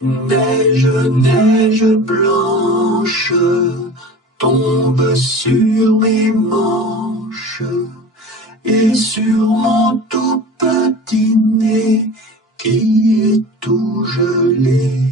Neige, neige blanche tombe sur mes manches et sur mon tout petit nez qui est tout gelé.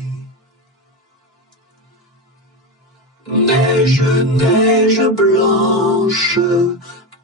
Neige, neige blanche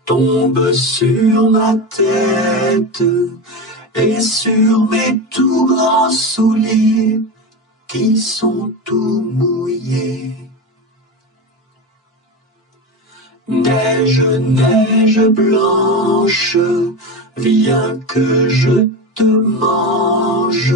tombe sur ma tête et sur mes tout grands souliers sont tout mouillés. Neige, neige blanche, viens que je te mange.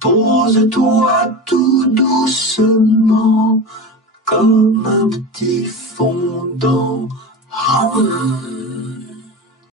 Pose-toi tout doucement comme un petit fondant.